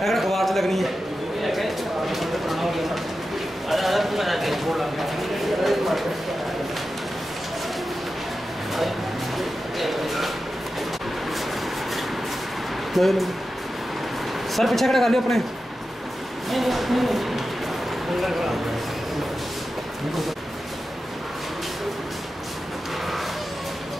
अगर अखबार च लगनी है। सर पीछे खड़ा कर लियो अपने।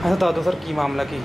ਅੱਛਾ, ਦੱਸ ਦਿਓ ਸਰ, ਕੀ ਮਾਮਲਾ, ਕੀ ਹੈ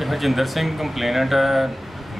ਇਹ ਹਰਜਿੰਦਰ ਸਿੰਘ ਕੰਪਲੇਨੈਂਟ ਹੈ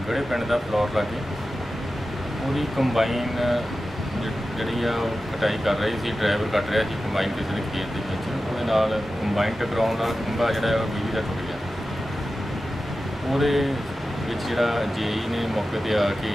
ਗੜੇ ਪਿੰਡ ਦਾ ਫਲੋਰ ਲਾਗੇ ਉਹਦੀ ਕੰਬਾਈਨ ਜਿਹੜੀ ਆ, ਉਹ ਕਟਾਈ ਕਰ ਰਹੀ ਸੀ, ਡਰਾਈਵਰ ਕੱਟ ਰਿਹਾ ਸੀ, ਕੰਬਾਈਨ ਕਿਸੇ ਦੇ ਖੇਤ ਦੇ ਵਿੱਚ। ਉਹਦੇ ਨਾਲ ਕੰਬਾਈਨ ਟਕਰਾਉਣ ਨਾਲ ਖੰਭਾ ਜਿਹੜਾ ਹੈ ਉਹ ਬਿਜਲੀ ਦਾ ਟੁੱਟ ਗਿਆ। ਉਹਦੇ ਵਿੱਚ ਜਿਹੜਾ ਜੇਈ ਨੇ ਮੌਕੇ ਤੇ ਆ ਕੇ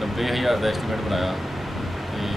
90000 ਦਾ ਐਸਟੀਮੇਟ ਬਣਾਇਆ ਤੇ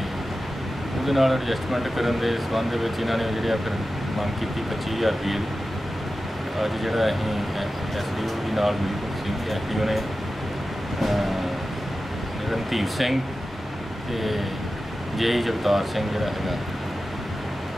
ਉਹਦੇ ਨਾਲ ਐਡਜਸਟਮੈਂਟ ਕਰਨ ਦੇ ਸਬੰਧ ਦੇ ਵਿੱਚ ਇਹਨਾਂ ਨੇ ਜਿਹੜੇ ਆ ਫਿਰ ਮੰਗ ਕੀਤੀ 25000 ਰੁਪਏ ਦੀ। ਅੱਜ ਜਿਹੜਾ ਅਸੀਂ ਐਸਡੀਓ ਦੀ ਨਾਲ ਮੀਟਿੰਗ ਸੀ ਐਸਡੀਓ ਨੇ ਅਹ, ਰਣਧੀਰ ਸਿੰਘ ਤੇ ਜੇਈ ਜਗਤਾਰ ਸਿੰਘ ਜਿਹੜਾ ਹੈਗਾ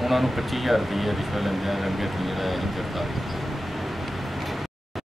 ਉਹਨਾਂ ਨੂੰ 25000 ਰੁਪਏ ਰਿਸ਼ਵਤ ਲੈਂਦਿਆਂ ਰੰਗੇ 'ਤੇ ਜਿਹੜਾ ਇਹ ਗ੍ਰਿਫਤਾਰ ਕੀਤਾ।